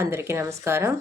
అందరికీ నమస్కారం.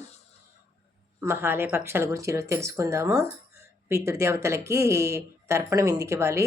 మహాలయ పక్షాల గురించి ఈరోజు తెలుసుకుందాము. పితృదేవతలకి తర్పణం ఎందుకు ఇవ్వాలి?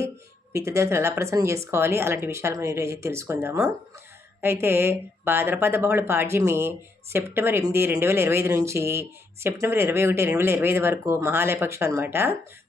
పితృదేవతలు ఎలా ప్రసన్నం చేసుకోవాలి? అలాంటి విషయాలు మనం ఈరోజు తెలుసుకుందాము. అయితే భాద్రపద బహుళ పాడ్యమి సెప్టెంబర్ ఎనిమిది రెండు వేల ఇరవై ఐదు నుంచి సెప్టెంబర్ ఇరవై ఒకటి రెండు వేల ఇరవై ఐదు వరకు మహాలయ పక్షం అనమాట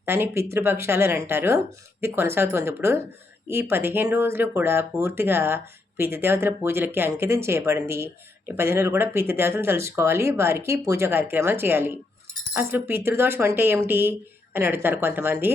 దాన్ని పితృపక్షాలు అని అంటారు. ఇది కొనసాగుతుంది ఇప్పుడు. ఈ పదిహేను రోజులు కూడా పూర్తిగా పితృదేవతల పూజలకి అంకితం చేయబడింది. పదిహేను రోజులు కూడా పితృదేవతలు తలుచుకోవాలి వారికి పూజ కార్యక్రమాలు చేయాలి. అసలు పితృదోషం అంటే ఏమిటి అని అడుగుతారు కొంతమంది.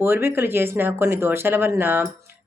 పూర్వీకులు చేసిన కొన్ని దోషాల వలన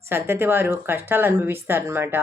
సంతతి వారు కష్టాలు అనుభవిస్తారనమాట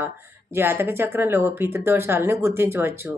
జాతక చక్రంలో పితృదోషాలను గుర్తించవచ్చు.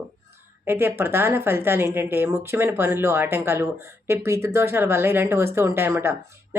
అయితే ప్రధాన ఫలితాలు ఏంటంటే ముఖ్యమైన పనుల్లో ఆటంకాలు అంటే పితృదోషాల వల్ల ఇలాంటివి వస్తూ ఉంటాయన్నమాట.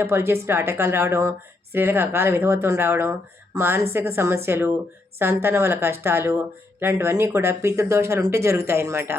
పనులు చేసిన ఆటంకాలు రావడం స్త్రీలకు అకాల విధవత్వం రావడం మానసిక సమస్యలు సంతానం వల్ల కష్టాలు ఇలాంటివన్నీ కూడా పితృదోషాలు ఉంటే జరుగుతాయి అన్నమాట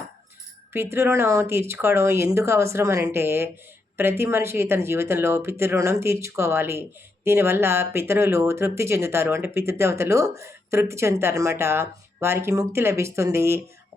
పితృరుణం తీర్చుకోవడం ఎందుకు అవసరం అని అంటే ప్రతి మనిషి తన జీవితంలో పితృరుణం తీర్చుకోవాలి. దీనివల్ల పితరులు తృప్తి చెందుతారు. అంటే పితృదేవతలు తృప్తి చెందుతారనమాట వారికి ముక్తి లభిస్తుంది.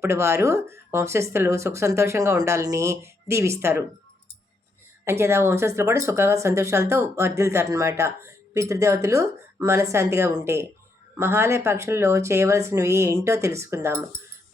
అప్పుడు వారు వంశస్థులు సుఖ సంతోషంగా ఉండాలని దీవిస్తారు. అంచేత వంశస్థులు కూడా సుఖ సంతోషాలతో వర్ధిల్తారనమాట పితృదేవతలు మనశ్శాంతిగా ఉంటే మహాలయ పక్షుల్లో చేయవలసినవి ఏంటో తెలుసుకుందాం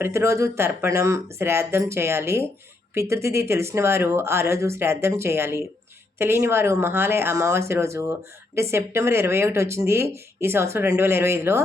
ప్రతిరోజు తర్పణం శ్రాద్ధం చేయాలి. పితృతిథి తెలిసిన వారు ఆ రోజు శ్రాద్ధం చేయాలి. తెలియని వారు మహాలయ అమావాస్య రోజు అంటే సెప్టెంబర్ ఇరవై ఒకటి వచ్చింది. ఈ సంవత్సరం రెండు వేల ఇరవై ఐదులో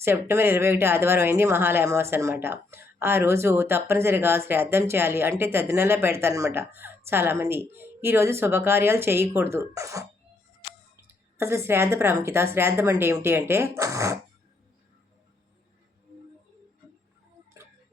సెప్టెంబర్ ఇరవై ఒకటి ఆదివారం అయింది మహాలయ అమావాస్య అనమాట ఆ రోజు తప్పనిసరిగా శ్రాద్ధం చేయాలి అంటే తదినలా పెడతారనమాట చాలామంది. ఈరోజు శుభకార్యాలు చేయకూడదు. అసలు శ్రాద్ధ ప్రాముఖ్యత శ్రాద్ధం అంటే ఏమిటి అంటే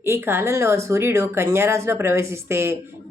ఈ కాలంలో సూర్యుడు కన్యారాశిలో ప్రవేశిస్తే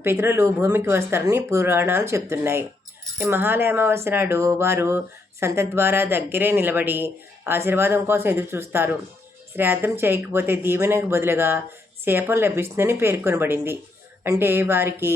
పితరులు భూమికి వస్తారని పురాణాలు చెప్తున్నాయి. ఈ మహాలయ అమావాస్య నాడు వారు సంత ద్వారా దగ్గరే నిలబడి ఆశీర్వాదం కోసం ఎదురు చూస్తారు శ్రాద్ధం చేయకపోతే దీవెనకు బదులుగా శాపం లభిస్తుందని పేర్కొనబడింది అంటే వారికి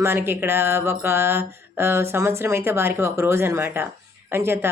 మనకి ఇక్కడ ఒక సంవత్సరం అయితే వారికి ఒక రోజు అనమాట అంచేత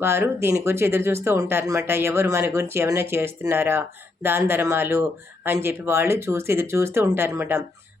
వారు దీని గురించి ఎదురు చూస్తూ ఉంటారనమాట ఎవరు మన గురించి ఏమైనా చేస్తున్నారా? దాన ధర్మాలు అని చెప్పి వాళ్ళు చూసి ఎదురు చూస్తూ ఉంటారనమాట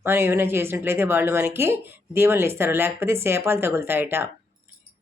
మనం ఏమైనా చేసినట్లయితే వాళ్ళు మనకి దీవెనలు ఇస్తారు. లేకపోతే శాపాలు తగులుతాయట.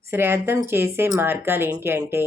శ్రాద్ధం చేసే మార్గాలు ఏంటి అంటే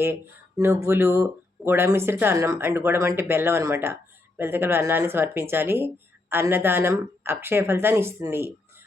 నువ్వులు గుడ మిశ్రిత అన్నం అండ్ గుడం అంటే బెల్లం అనమాట బెల్లకల అన్నాన్ని సమర్పించాలి. అన్నదానం అక్షయ ఫలితాన్ని ఇస్తుంది.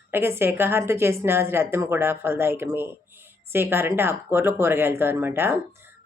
అలాగే శాఖాహారంతో చేసిన శ్రాద్ధం కూడా ఫలదాయకమే. శాఖాహారం అంటే ఆకుకూరలు కూరగాయలతో అనమాట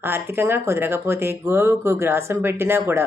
ఆర్థికంగా కుదరకపోతే గోవుకు గ్రాసం పెట్టినా కూడా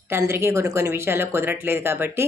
అంటే అందరికీ కొన్ని కొన్ని విషయాల్లో కుదరట్లేదు కాబట్టి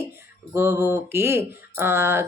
గోవుకి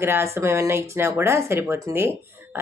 గ్రాసం ఏమైనా ఇచ్చినా కూడా సరిపోతుంది.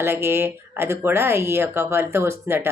అలాగే అది కూడా ఈ యొక్క ఫలితం వస్తుందట.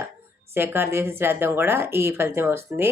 శాఖాహారం చేసే శ్రాద్ధం కూడా ఈ ఫలితం వస్తుంది.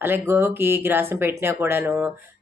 అలాగే గోవుకి గ్రాసం పెట్టినా కూడాను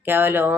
కేవలం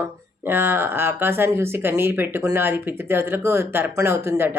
ఆకాశాన్ని చూసి కన్నీరు పెట్టుకున్న అది పితృదేవతలకు తర్పణ అవుతుందట.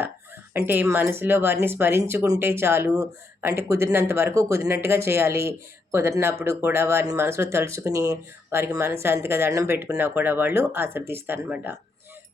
అంటే మనసులో వారిని స్మరించుకుంటే చాలు. అంటే కుదిరినంత వరకు కుదిరినట్టుగా చేయాలి. కుదిరినప్పుడు కూడా వారిని మనసులో తలుచుకుని వారికి మనశాంతిగా దండం పెట్టుకున్నా కూడా వాళ్ళు ఆశ్రదిస్తారనమాట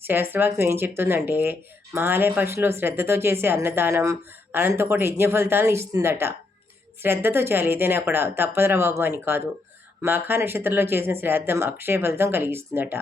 శాస్త్రవాక్యం ఏం చెప్తుందంటే మహాలయ పక్షులు శ్రద్ధతో చేసే అన్నదానం అనంత కూడా యజ్ఞ ఫలితాలను ఇస్తుందట. శ్రద్ధతో చేయాలి. ఏదైనా కూడా తప్పదరా బాబు అని కాదు. మఖా నక్షత్రంలో చేసిన శ్రాద్ధం అక్షయ ఫలితం కలిగిస్తుందట.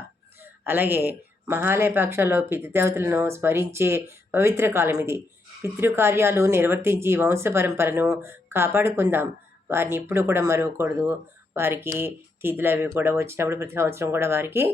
అలాగే మహాలయ పక్షంలో పితృదేవతలను స్మరించే పవిత్ర కాలం ఇది. పితృకార్యాలు నిర్వర్తించి వంశ పరంపరను కాపాడుకుందాం. వారిని ఇప్పుడు కూడా మరవకూడదు. వారికి తిథులు అవి కూడా వచ్చినప్పుడు ప్రతి సంవత్సరం కూడా వారికి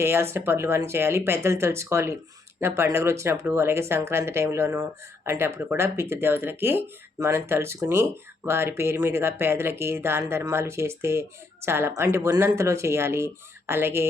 చేయాల్సిన పనులు మనం చేయాలి. పెద్దలు తెలుసుకోవాలి నా పండుగలు వచ్చినప్పుడు అలాగే సంక్రాంతి టైంలోనూ అంటే అప్పుడు కూడా పితృదేవతలకి మనం తలుచుకుని వారి పేరు మీదుగా పేదలకి దాన ధర్మాలు చేస్తే చాలా అంటే ఉన్నంతలో చేయాలి. అలాగే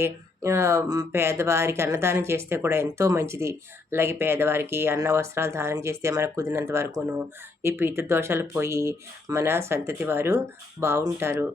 పేదవారికి అన్నదానం చేస్తే కూడా ఎంతో మంచిది. అలాగే పేదవారికి అన్న వస్త్రాలు దానం చేస్తే మనకు కుదిరినంత వరకును ఈ పితృదోషాలు పోయి మన సంతతి వారు బాగుంటారు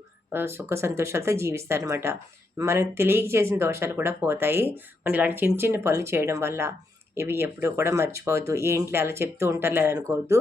సుఖ సంతోషాలతో జీవిస్తారనమాట మనకు తెలియక చేసిన దోషాలు కూడా పోతాయి. మనం ఇలాంటి చిన్న చిన్న పనులు చేయడం వల్ల ఇవి ఎప్పుడూ కూడా మర్చిపోవద్దు. ఏంటి అలా చెప్తూ ఉంటారు లేదు అనుకోవద్దు.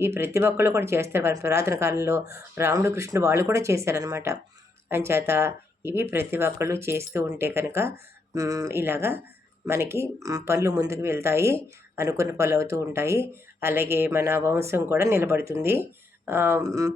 ఈ ప్రతి ఒక్కళ్ళు కూడా చేస్తారు. మన పురాతన కాలంలో రాముడు కృష్ణుడు వాళ్ళు కూడా చేశారనమాట అంచేత ఇవి ప్రతి ఒక్కళ్ళు చేస్తూ ఉంటే కనుక ఇలాగా మనకి పనులు ముందుకు వెళ్తాయి. అనుకున్న పనులు అవుతూ ఉంటాయి. అలాగే మన వంశం కూడా నిలబడుతుంది.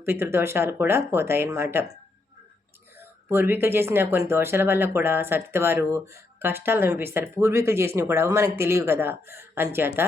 పితృదోషాలు కూడా పోతాయి అన్నమాట పూర్వీకులు చేసిన కొన్ని దోషాల వల్ల కూడా సత్యవారు కష్టాలు అనిపిస్తారు పూర్వీకులు చేసినవి కూడా అవి మనకు తెలియవు కదా. అందుచేత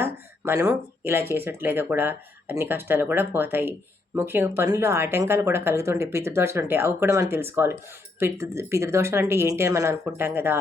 మనము ఇలా చేసినట్లయితే కూడా అన్ని కష్టాలు కూడా పోతాయి. ముఖ్యంగా పనుల్లో ఆటంకాలు కూడా కలుగుతుంటాయి. పితృదోషాలు ఉంటాయి. అవి కూడా మనం తెలుసుకోవాలి. పితృ పితృదోషాలు అంటే ఏంటి అని మనం అనుకుంటాం కదా.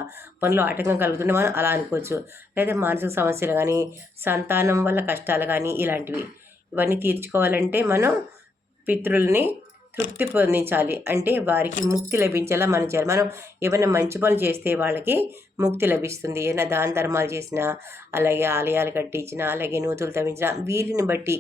పనులు ఆటంకం కలుగుతుంటే మనం అలా అనుకోవచ్చు. లేదా మానసిక సమస్యలు కానీ సంతానం వల్ల కష్టాలు కానీ ఇలాంటివి. ఇవన్నీ తీర్చుకోవాలంటే మనం పితృల్ని తృప్తి పొందించాలి. అంటే వారికి ముక్తి లభించేలా మనం చేయాలి. మనం ఏమైనా మంచి పనులు చేస్తే వాళ్ళకి ముక్తి లభిస్తుంది. ఏమైనా దాన ధర్మాలు చేసినా అలాగే ఆలయాలు కట్టించినా అలాగే నూతులు తవ్వించినా వీరిని బట్టి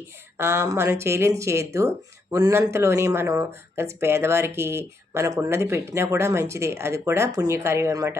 మనం చేయలేని చేయొద్దు. ఉన్నంతలోనే మనం కలిసి పేదవారికి మనకు ఉన్నది పెట్టినా కూడా మంచిదే. అది కూడా పుణ్యకార్యం అనమాట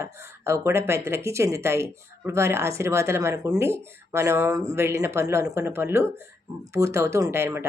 అవి కూడా పెద్దలకి చెందుతాయి. ఇప్పుడు వారి ఆశీర్వాదాలు మనకుండి మనం వెళ్ళిన పనులు అనుకున్న పనులు పూర్తవుతూ ఉంటాయన్నమాట.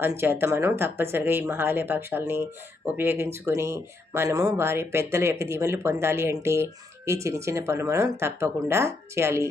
అందుచేత మనం తప్పనిసరిగా ఈ మహాలయ పక్షాలని ఉపయోగించుకొని మనము వారి పెద్దల యొక్క దీవెనలు పొందాలి అంటే ఈ చిన్న చిన్న పనులు మనం తప్పకుండా చేయాలి.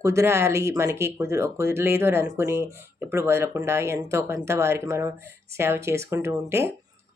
కుదరాలి మనకి కుదురు కుదరలేదు అని అనుకుని ఎప్పుడు వదలకుండా ఎంతో కొంత వారికి మనం సేవ చేసుకుంటూ ఉంటే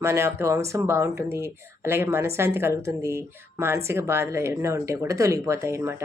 మన యొక్క వంశం బాగుంటుంది అలాగే మనశ్శాంతి కలుగుతుంది మానసిక బాధలు ఎన్నో ఉంటే కూడా తొలగిపోతాయి అన్నమాట.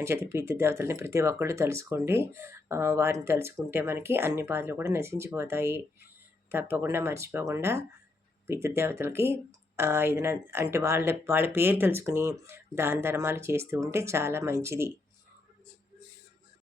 అంచేత పితృదేవతల్ని ప్రతి ఒక్కళ్ళు తలుసుకోండి వారిని తలుచుకుంటే మనకి అన్ని బాధలు కూడా నశించిపోతాయి. తప్పకుండా మర్చిపోకుండా పితృదేవతలకి ఏదైనా అంటే వాళ్ళ వాళ్ళ పేరు తెలుసుకుని దాన ధర్మాలు చేస్తూ ఉంటే చాలా మంచిది.